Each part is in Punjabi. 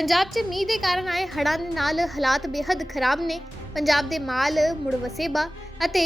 ਪੰਜਾਬ 'ਚ ਮੀਂਹ ਦੇ ਕਾਰਨ ਆਏ ਹੜ੍ਹਾਂ ਦੇ ਨਾਲ ਹਾਲਾਤ ਬੇहद ਖਰਾਬ ਨੇ। ਪੰਜਾਬ ਦੇ ਮਾਲ, ਮੁੜ ਵਸੇਬਾ ਅਤੇ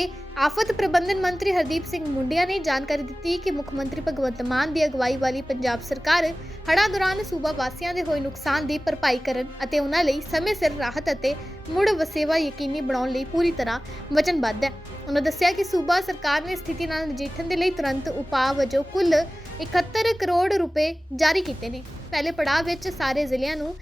ਆਫਤ ਪ੍ਰਬੰਧਨ ਮੰਤਰੀ ਹਰਦੀਪ ਸਿੰਘ ਮੁੰਡਿਆ ਨੇ ਜਾਣਕਾਰੀ ਦਿੱਤੀ ਕਿ ਮੁੱਖ ਮੰਤਰੀ ਭਗਵੰਤ ਮਾਨ ਦੀ ਅਗਵਾਈ ਵਾਲੀ ਪੰਜਾਬ ਸਰਕਾਰ ਹੜ੍ਹਾਂ ਦੌਰਾਨ ਸੂਬਾ ਵਾਸੀਆਂ ਦੇ ਹੋਏ ਨੁਕਸਾਨ ਦੀ ਭਰਪਾਈ ਕਰਨ ਅਤੇ ਉਹਨਾਂ ਲਈ ਸਮੇਂ ਸਿਰ ਰਾਹਤ ਅਤੇ ਮੁੜ ਵਸੇਵਾ ਯਕੀਨੀ ਬਣਾਉਣ ਲਈ ਪੂਰੀ ਤਰ੍ਹਾਂ ਵਚਨਬੱਧ ਹੈ। ਉਹਨਾਂ ਦੱਸਿਆ ਕਿ ਸੂਬਾ ਸਰਕਾਰ ਨੇ ਸਥਿਤੀ ਨਾਲ ਨਜਿੱਠਣ ਦੇ ਲਈ ਤੁਰੰਤ ਉਪਾਅ ਵਜੋਂ ਕੁੱਲ 71 ਕਰੋੜ ਰੁਪਏ ਜਾਰੀ ਕੀਤੇ ਨੇ। ਪਹਿਲੇ ਪੜਾਅ ਵਿੱਚ ਸਾਰੇ ਜ਼ਿਲ੍ਹਿਆਂ ਨੂੰ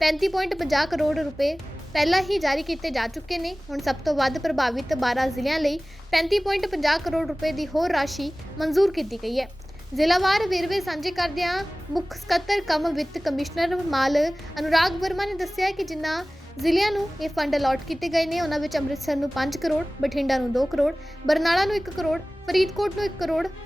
35.50 ਕਰੋੜ ਰੁਪਏ ਪਹਿਲਾਂ ਹੀ ਜਾਰੀ ਕੀਤੇ ਜਾ ਚੁੱਕੇ ਨੇ। ਹੁਣ ਸਭ ਤੋਂ ਵੱਧ ਪ੍ਰਭਾਵਿਤ 12 ਜ਼ਿਲ੍ਹਿਆਂ ਲਈ 35.50 ਕਰੋੜ ਰੁਪਏ ਦੀ ਹੋਰ ਰਾਸ਼ੀ ਮਨਜ਼ੂਰ ਕੀਤੀ ਗਈ ਹੈ। ਜ਼ਿਲ੍ਹਾਵਾਰ ਵੇਰਵੇ ਸਾਂਝੇ ਕਰਦਿਆਂ ਮੁੱਖ ਸਕੱਤਰ ਕਮ ਵਿੱਤ ਕਮਿਸ਼ਨਰ ਮਾਲ ਅਨੁਰਾਗ ਵਰਮਾ ਨੇ ਦੱਸਿਆ ਕਿ ਜਿਨ੍ਹਾਂ ਜ਼ਿਲ੍ਹਿਆਂ ਨੂੰ ਇਹ ਫੰਡ ਅਲਾਟ ਕੀਤੇ ਗਏ ਨੇ। ਉਹਨਾਂ ਵਿੱਚ ਅੰਮ੍ਰਿਤਸਰ ਨੂੰ 5 ਕਰੋੜ, ਬਠਿੰਡਾ ਨੂੰ 2 ਕਰੋੜ, ਬਰਨਾਲਾ ਨੂੰ 1 ਕਰੋੜ, ਫਰੀਦਕੋਟ ਨੂੰ 1 ਕਰੋੜ,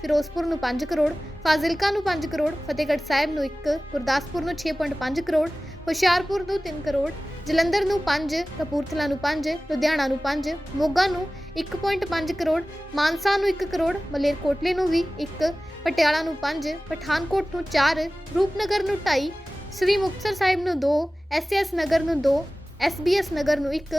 ਫਿਰੋਜ਼ਪੁਰ ਨੂੰ 5 ਕਰੋੜ, ਫਾਜ਼ਿਲਕਾ ਨੂੰ 5 ਕਰੋੜ, ਫਤਿਹਗੜ੍ਹ ਸਾਹਿਬ ਨੂੰ 1 ਗੁਰਦਾਸਪੁਰ ਨੂੰ 6.5 ਕਰੋੜ, ਹੁਸ਼ਿਆਰਪੁਰ ਨੂੰ 3 ਕਰੋੜ, ਜਲੰਧਰ ਨੂੰ 5 ਕਪੂਰਥਲਾ ਨੂੰ 5 ਲੁਧਿਆਣਾ ਨੂੰ 5 ਮੋਗਾ ਨੂੰ 1.5 ਕਰੋੜ, ਮਾਨਸਾ ਨੂੰ 1 ਕਰੋੜ, ਮਲੇਰਕੋਟਲੇ ਨੂੰ ਵੀ 1 ਪਟਿਆਲਾ ਨੂੰ 5 ਪਠਾਨਕੋਟ ਨੂੰ 4 ਰੂਪਨਗਰ ਨੂੰ 2.5 ਸ੍ਰੀ ਮੁਕਤਸਰ ਸਾਹਿਬ ਨੂੰ 2 ਐਸਐਸ ਨਗਰ ਨੂੰ 2 ਐਸਬੀਐਸ ਨਗਰ ਨੂੰ 1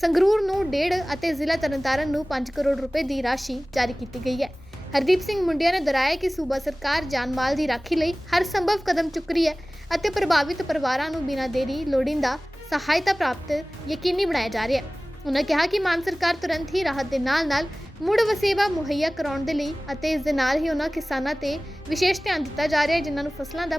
ਸੰਗਰੂਰ ਨੂੰ 1.5 ਅਤੇ ਜ਼ਿਲ੍ਹਾ ਤਰਨਤਾਰਨ ਨੂੰ 5 ਕਰੋੜ ਰੁਪਏ ਦੀ ਰਾਸ਼ੀ ਜਾਰੀ ਕੀਤੀ ਗਈ ਹੈ। ਹਰਦੀਪ ਸਿੰਘ ਮੁੰਡਿਆ ਨੇ ਦਰਾਇਆ ਕਿ ਸੂਬਾ ਸਰਕਾਰ ਜਾਨ ਮਾਲ ਦੀ ਰਾਖੀ ਲਈ ਹਰ ਸੰਭਵ ਕਦਮ ਚੁੱਕ ਰਹੀ ਹੈ ਅਤੇ ਪ੍ਰਭਾਵਿਤ ਪਰਿਵਾਰਾਂ ਨੂੰ ਬਿਨਾਂ ਦੇਰੀ ਲੋੜੀਂਦਾ ਸਹਾਇਤਾ ਪ੍ਰਾਪਤ ਯਕੀਨੀ ਬਣਾਇਆ ਜਾ ਰਿਹਾ ਹੈ। ਉਹਨਾਂ ਕਿਹਾ ਕਿ ਮਾਨ ਸਰਕਾਰ ਤੁਰੰਤ ਹੀ ਰਾਹਤ ਦੇ ਨਾਲ-ਨਾਲ ਮੁੜ ਵਸੇਵਾ ਮੁਹੱਈਆ ਕਰਾਉਣ ਦੇ ਲਈ ਅਤੇ ਇਸ ਦੇ ਨਾਲ ਹੀ ਉਹਨਾਂ ਕਿਸਾਨਾਂ ਤੇ ਵਿਸ਼ੇਸ਼ ਧਿਆਨ ਦਿੱਤਾ ਜਾ ਰਿਹਾ ਹੈ, ਜਿਨ੍ਹਾਂ ਨੂੰ ਫਸਲਾਂ ਦਾ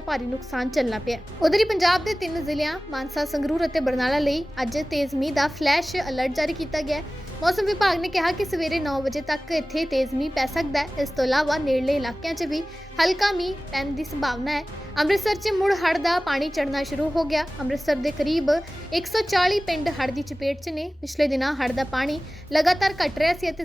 ਭਾਰੀ ਨੁਕਸਾਨ ਝੱਲਣਾ ਪਿਆ ਉਧਰ ਹੀ ਪੰਜਾਬ ਦੇ ਤਿੰਨ ਜ਼ਿਲ੍ਹਿਆਂ, ਮਾਨਸਾ, ਸੰਗਰੂਰ ਅਤੇ ਬਰਨਾਲਾ ਲਈ ਅੱਜ ਤੇਜ਼ ਮੀਂਹ ਦਾ ਫਲੈਸ਼ ਅਲਰਟ ਜਾਰੀ ਕੀਤਾ ਗਿਆ ਹੈ। ਮੌਸਮ ਵਿਭਾਗ ਨੇ ਕਿਹਾ ਕਿ ਸਵੇਰੇ 9 ਵਜੇ ਤੱਕ ਇੱਥੇ ਤੇਜ਼ ਮੀਂਹ ਪੈ ਸਕਦਾ ਹੈ। ਇਸ ਤੋਂ ਇਲਾਵਾ ਨੇੜਲੇ ਇਲਾਕਿਆਂ 'ਚ ਵੀ ਹਲਕਾ ਮੀਂਹ ਪੈਣ ਦੀ ਸੰਭਾਵਨਾ ਹੈ। ਅੰਮ੍ਰਿਤਸਰ 'ਚ ਮੁੜ ਹੜ੍ਹ ਦਾ ਪਾਣੀ ਚੜ੍ਹਨਾ ਸ਼ੁਰੂ ਹੋ ਗਿਆ। ਅੰਮ੍ਰਿਤਸਰ ਦੇ ਕਰੀਬ 140 ਪਿੰਡ ਹੜ੍ਹ ਦੀ ਚਪੇਟ 'ਚ ਨੇ। ਪਿਛਲੇ ਦਿਨਾਂ ਹੜ੍ਹ ਦਾ ਪਾਣੀ ਲਗਾਤਾਰ ਘਟ ਰਿਹਾ ਸੀ ਅਤੇ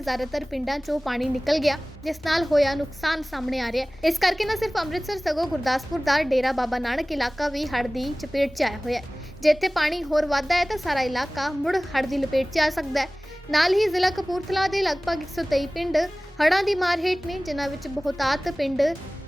ਜ਼ਿਆਦਾਤਰ ਪਿੰਡਾਂ 'ਚੋਂ ਪਾਣੀ ਨਿਕਲ ਗਿਆ, ਜਿਸ ਨਾਲ ਹੋਇਆ ਨੁਕਸਾਨ ਸਾਹਮਣੇ ਆ ਰਿਹਾ ਹੈ। ਇਸ ਕਰਕੇ ਨਾ ਸਿਰਫ ਅੰਮ੍ਰਿਤਸਰ ਸਗੋਂ ਗੁਰਦਾਸਪੁਰ ਦਾ ਡੇਰਾ ਬਾਬਾ ਨਾਨਕ ਇਲਾਕਾ ਵੀ ਹੜ੍ਹ ਦੀ ਚਪੇਟ 'ਚ ਆਇਆ ਹੋਇਆ ਹੈ। ਜੇ ਇੱਥੇ ਪਾਣੀ ਹੋਰ ਵੱਧਦਾ ਹੈ ਤਾਂ ਸਾਰਾ ਇਲਾਕਾ ਮੁੜ ਹੜ੍ਹ ਦੀ ਲਪੇਟ 'ਚ ਆ ਸਕਦਾ ਹੈ। ਨਾਲ ਹੀ ਜ਼ਿਲ੍ਹਾ ਕਪੂਰਥਲਾ ਦੇ ਲਗਭਗ 123 ਪਿੰਡ ਹੜ੍ਹਾਂ ਦੀ ਮਾਰ ਹੇਠ ਨੇ, ਜਿਨ੍ਹਾਂ ਵਿੱਚ ਬਹੁਤਾਤ ਪਿੰਡ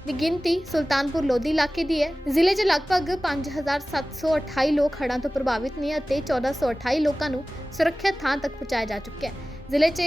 ਦੀ ਗਿਣਤੀ ਸੁਲਤਾਨਪੁਰ ਲੋਧੀ ਇਲਾਕੇ ਦੀ ਹੈ। ਜ਼ਿਲ੍ਹੇ 'ਚ ਲਗਭਗ 5728 ਲੋਕ ਹੜ੍ਹਾਂ ਤੋਂ ਪ੍ਰਭਾਵਿਤ ਨੇ ਅਤੇ 1428 ਲੋਕਾਂ ਨੂੰ ਸੁਰੱਖਿਅਤ ਥਾਂ ਤੱਕ ਪਹੁੰਚਾਇਆ ਜਾ ਚੁੱਕਿਆ ਹੈ। ਜ਼ਿਲ੍ਹੇ 'ਚ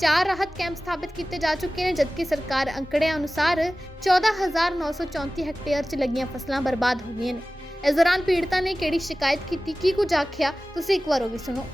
ਚਾਰ ਰਾਹਤ ਕੈਂਪ ਸਥਾਪਿਤ ਕੀਤੇ ਜਾ ਚੁੱਕੇ ਨੇ, ਜਦਕਿ ਸਰਕਾਰ ਅੰਕੜਿਆਂ ਅਨੁਸਾਰ 14934 ਹੈਕਟੇਅਰ 'ਚ ਲੱਗੀਆਂ ਫਸਲਾਂ ਬਰਬਾਦ ਹੋ ਗਈਆਂ ਨੇ। ਇਸ ਦੌਰਾਨ ਪੀੜਤਾਂ ਨੇ ਕਿਹੜੀ ਸ਼ਿਕਾਇਤ ਕੀਤੀ ਕੀ ਕੁਝ ਆਖਿਆ ਤੁਸੀਂ ਇੱਕ ਵਾਰ ਉਹ ਵੀ ਸੁਣੋ।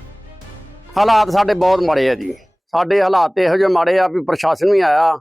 ਹਾਲਾਤ ਸਾਡੇ ਬਹੁਤ ਮਾੜੇ ਆ ਜੀ। ਸਾਡੇ ਹਾਲਾਤ ਇਹੋ ਜਿਹੇ ਮਾੜੇ ਆ ਵੀ ਪ੍ਰਸ਼ਾਸਨ ਵੀ ਆਇਆ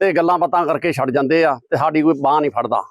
ਤੇ ਗੱਲਾਂ ਬਾਤਾਂ ਕਰਕੇ ਛੱਡ ਜਾਂਦੇ ਆ ਤੇ ਸਾਡੀ ਕੋਈ ਬਾਹ ਨਹੀਂ ਫੜਦਾ।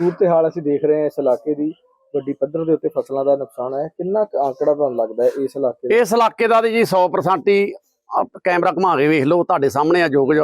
ਸੂਰਤ ਹਾਲ ਅਸੀਂ ਦੇਖ ਰਹੇ ਹਾਂ ਇਸ ਇਲਾਕੇ ਦੀ। ਵੱਡੀ ਪੱਧਰ ਦੇ ਉੱਤੇ ਫਸਲਾਂ ਦਾ ਨੁਕਸਾਨ ਹੈ। ਕਿੰਨਾ ਕੁ ਆંકੜਾ ਤੁਹਾਨੂੰ ਲੱਗਦਾ ਹੈ ਇਸ ਇਲਾਕੇ ਦਾ? ਇਸ ਇਲਾਕੇ ਦਾ ਤੇ ਜੀ 100% ਹੀ ਆਪ ਕੈਮਰਾ ਘੁਮਾ ਕੇ ਵੇਖ ਲਓ ਤੁਹਾਡੇ ਸਾਹਮਣੇ ਆ ਜੋ ਕੁਝ।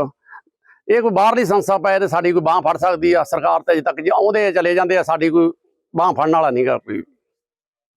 ਇਹ ਕੋਈ ਬਾਹਰਲੀ ਸੰਸਥਾ ਪਏ ਤੇ ਸਾਡੀ ਕੋਈ ਬਾਹ ਫੜ ਸਕਦੀ ਆ ਸਰਕਾਰ ਤੇ ਅਜੇ ਤੱਕ ਜੀ ਆਉਂਦੇ ਆ, ਚਲੇ ਜਾਂਦੇ ਆ ਸਾਡੀ ਕੋਈ ਬਾਹ ਫੜਨ ਵਾਲਾ ਨਹੀਂਗਾ ਕੋਈ।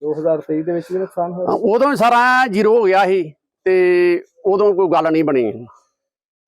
2023 ਦੇ ਵਿੱਚ ਵੀ ਨੁਕਸਾਨ ਹੋਇਆ? ਉਦੋਂ ਹੀ ਸਾਰਾ ਜ਼ੀਰੋ ਹੋ ਗਿਆ ਸੀ ਤੇ ਉਦੋਂ ਕੋਈ ਗੱਲ ਨਹੀਂ ਬਣੀ।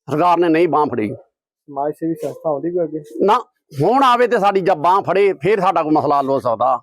ਸਰਕਾਰ ਨੇ ਨਹੀਂ ਬਾਹ ਫੜੀ। ਸਮਾਜ ਸੇਵੀ ਸੰਸਥਾ ਆਉਂਦੀ ਕੋਈ ਅੱਗੇ? ਨਾ ਹੁਣ ਆਵੇ ਤੇ ਸਾਡੀ ਜਦ ਬਾਹ ਫੜੇ ਫਿਰ ਸਾਡਾ ਕੋਈ ਮਸਲਾ ਹੱਲ ਹੋ ਸਕਦਾ।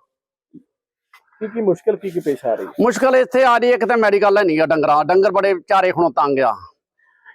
ਕੀ ਕੀ ਮੁਸ਼ਕਲ ਕੀ ਕੀ ਪੇਸ਼ ਆ ਰਹੀ? ਮੁਸ਼ਕਲ ਇੱਥੇ ਆ ਰਹੀ ਹੈ ਇੱਕ ਤਾਂ ਮੈਡੀਕਲ ਹੈ ਨਹੀਂਗਾ ਡੰਗਰਾਂ ਡੰਗਰ ਬੜੇ ਚਾਰੇ ਖਣੋਂ ਤੰਗ ਆ।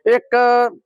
ਇੱਕ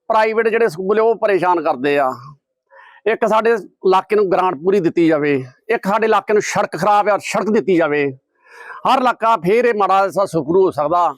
ਪ੍ਰਾਈਵੇਟ ਜਿਹੜੇ ਸਕੂਲ ਉਹ ਪਰੇਸ਼ਾਨ ਕਰਦੇ ਆ। ਇੱਕ ਸਾਡੇ ਇਲਾਕੇ ਨੂੰ ਗ੍ਰਾਂਟ ਪੂਰੀ ਦਿੱਤੀ ਜਾਵੇ। ਇੱਕ ਸਾਡੇ ਇਲਾਕੇ ਨੂੰ ਸੜਕ ਖਰਾਬ ਆ ਸੜਕ ਦਿੱਤੀ ਜਾਵੇ। ਹਰ ਇਲਾਕਾ ਫੇਰ ਇਹ ਮਾੜਾ ਜਿਹਾ ਸੁਖਰੂ ਹੋ ਸਕਦਾ।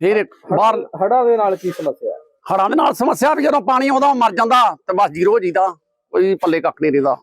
ਫੇਰ ਬਾਹਰ ਹੜਾਂ ਦੇ ਨਾਲ ਕੀ ਸਮੱਸਿਆ? ਹੈ ਹੜਾਂ ਦੇ ਨਾਲ ਸਮੱਸਿਆ ਵੀ ਜਦੋਂ ਪਾਣੀ ਆਉਂਦਾ ਮਰ ਜਾਂਦਾ ਤੇ ਬਸ ਜ਼ੀਰੋ ਹੋ ਜੀਦਾ ਕੋਈ ਪੱਲੇ ਕੱਖ ਨਹੀਂ ਰਹਿੰਦਾ।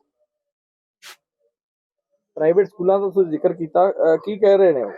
ਪ੍ਰਾਈਵੇਟ ਸਕੂਲਾਂ ਦਾ ਤੁਸੀਂ ਜ਼ਿਕਰ ਕੀਤਾ ਕੀ ਕਹਿ ਰਹੇ ਨੇ ਉਹ?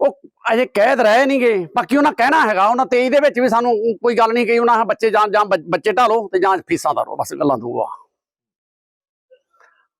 ਉਹ ਅਜੇ ਕਹਿ ਤਾਂ ਰਹੇ ਨਹੀਂਗੇ ਬਾਕੀ ਉਹਨਾਂ ਕਹਿਣਾ ਹੈਗਾ ਉਹਨਾਂ 23 ਦੇ ਵਿੱਚ ਵੀ ਸਾਨੂੰ ਕੋਈ ਗੱਲ ਨਹੀਂ ਕਹੀ ਉਹਨਾਂ ਬੱਚੇ ਜਾਂ ਜਾਂ ਬੱਚ- ਢਾਲੋ ਤੇ ਜਾਂ ਫੀਸਾਂ ਧਾਰੋ ਬਸ ਗੱਲਾਂ ਦੂਆ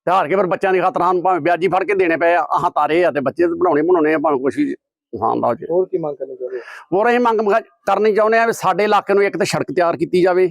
ਹਾਰ ਕੇ ਫਿਰ ਬੱਚਿਆਂ ਦੀ ਖਾਤਰਾਂ ਨੂੰ ਭਾਵੇਂ ਵਿਆਜੀ ਫੜ ਕੇ ਦੇਣੇ ਪਏ ਆ ਆਹ ਤਾਰੇ ਆ ਤੇ ਬੱਚੇ ਬਣਾਉਣੇ ਬਣਾਉਣੇ ਆ ਭਾਵੇਂ ਕੁਛ ਵੀ ਇਨਸਾਨ ਦਾ ਹੋ ਜੇ ਹੋਰ ਕੀ ਮੰਗ ਕਰਨੀ ਚਾਹੁੰਦੇ ਹੋ? ਹੋਰ ਅਸੀਂ ਮੰਗ ਮੰਗ ਕਰਨੀ ਚਾਹੁੰਦੇ ਆ ਵੀ ਸਾਡੇ ਇਲਾਕੇ ਨੂੰ ਇੱਕ ਤਾਂ ਸੜਕ ਤਿਆਰ ਕੀਤੀ ਜਾਵੇ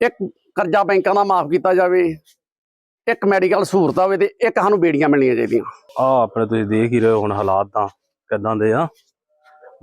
ਇੱਕ ਕਰਜ਼ਾ ਬੈਂਕਾਂ ਦਾ ਮਾਫ ਕੀਤਾ ਜਾਵੇ ਇੱਕ ਮੈਡੀਕਲ ਸਹੂਲਤ ਹੋਵੇ ਤੇ ਇੱਕ ਸਾਨੂੰ ਬੇੜੀਆਂ ਮਿਲਣੀਆਂ ਚਾਹੀਦੀਆਂ। ਆ ਆਪਣੇ ਤੁਸੀਂ ਦੇਖ ਹੀ ਰਹੇ ਹੋ ਹੁਣ ਹਾਲਾਤ ਤਾਂ। ਕਿਦਾਂ ਦੇ ਆ।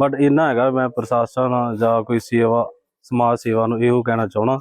ਬਟ ਇੰਨਾ ਹੈਗਾ ਮੈਂ ਪ੍ਰਸ਼ਾਸਨ ਜਾਂ ਕੋਈ ਸੇਵਾ ਸਮਾਜ ਸੇਵਾ ਨੂੰ ਇਹੋ ਕਹਿਣਾ ਚਾਹਣਾ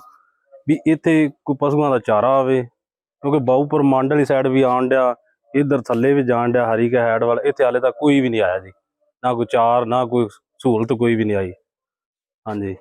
ਵੀ ਇੱਥੇ ਕੋਈ ਪਸ਼ੂਆਂ ਦਾ ਚਾਰਾ ਆਵੇ ਕਿਉਂਕਿ ਬਾਊਪੁਰ ਮੰਡ ਵਾਲੀ ਸਾਈਡ ਵੀ ਆਉਣ ਡਿਆ ਇੱਧਰ ਥੱਲੇ ਵੀ ਜਾਣ ਡਿਆ ਹਰੀਕਾ ਹੈਡ ਵਾਲਾ ਇੱਥੇ ਹਾਲੇ ਤੱਕ ਕੋਈ ਵੀ ਨਹੀਂ ਆਇਆ ਜੀ। ਨਾ ਕੋਈ ਚਾਰ ਨਾ ਕੋਈ ਸਹੂਲਤ ਕੋਈ ਵੀ ਨਹੀਂ ਆਈ। ਹਾਂਜੀ।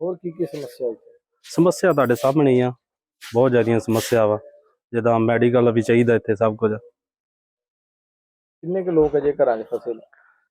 ਹੋਰ ਕੀ ਕੀ ਸਮੱਸਿਆ ਹੈ ਸਮੱਸਿਆ ਤੁਹਾਡੇ ਸਾਹਮਣੇ ਹੀ ਆ। ਬਹੁਤ ਜ਼ਿਆਦੀਆਂ ਸਮੱਸਿਆ ਵਾ। ਜਿੱਦਾਂ ਮੈਡੀਕਲ ਵੀ ਚਾਹੀਦਾ ਇੱਥੇ ਸਭ ਕੁਝ। ਕਿੰਨੇ ਕੁ ਲੋਕ ਅਜੇ ਘਰਾਂ 'ਚ ਫਸੇ ਨੇ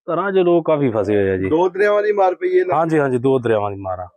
ਘਰਾਂ 'ਚ ਲੋਕ ਕਾਫੀ ਫਸੇ ਹੋਏ ਆ ਜੀ। ਦੋ ਦਰਿਆਵਾਂ ਦੀ ਮਾਰ ਪਈ ਹੈ ਨਾ ਹਾਂਜੀ ਹਾਂਜੀ ਦੋ ਦਰਿਆਵਾਂ ਦੀ ਮਾਰਾ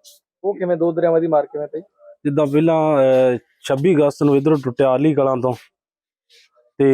ਉਹ ਕਿਵੇਂ ਦੋ ਦਰਿਆਵਾਂ ਦੀ ਮਾਰ ਕਿਵੇਂ ਪਈ? ਜਿੱਦਾਂ ਪਹਿਲਾਂ ਅਹ, 26 ਅਗਸਤ ਨੂੰ ਇਧਰੋਂ ਟੁੱਟਿਆ ਆਲੀ ਕਲਾਂ ਤੋਂ ਤੇ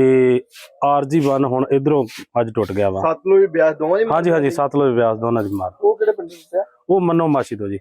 ਆਰਜੀ 1 ਹੁਣ ਇਧਰੋਂ ਅੱਜ ਟੁੱਟ ਗਿਆ ਵਾ। ਸਤਲੁਜ ਬਿਆਸ ਦੋਵਾਂ ਦੀ ਮਾਰ ਹਾਂਜੀ ਹਾਂਜੀ? ਸਤਲੁਜ ਵਿਆਸ ਦੋਨਾਂ ਦੀ ਮਾਰ। ਉਹ ਕਿਹੜੇ ਪਿੰਡ ਦੱਸਿਆ ਉਹ ਮੰਨੋ ਮਾਸੀ ਤੋਂ ਜੀ।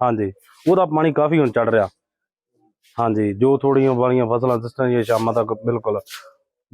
ਹਾਂਜੀ ਉਹਦਾ ਪਾਣੀ ਕਾਫੀ ਹੁਣ ਚੜ ਰਿਹਾ। ਹਾਂਜੀ ਜੋ ਥੋੜੀਆਂ ਵਾਲੀਆਂ ਫਸਲਾਂ ਦਿਸਣ ਇਹ ਸ਼ਾਮਾਂ ਤੱਕ ਬਿਲਕੁਲ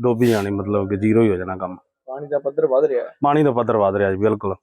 ਡੋਬੀ ਜਾਣੀ ਮਤਲਬ ਕਿ ਜ਼ੀਰੋ ਹੀ ਹੋ ਜਾਣਾ ਕੰਮ। ਪਾਣੀ ਦਾ ਪੱਧਰ ਵੱਧ ਰਿਹਾ। ਹੈ ਪਾਣੀ ਦਾ ਪੱਧਰ ਵਧ ਰਿਹਾ ਜੀ ਬਿਲਕੁਲ।